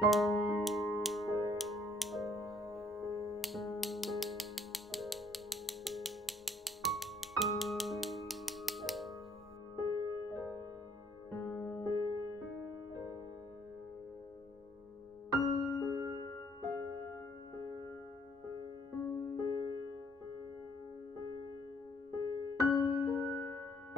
Música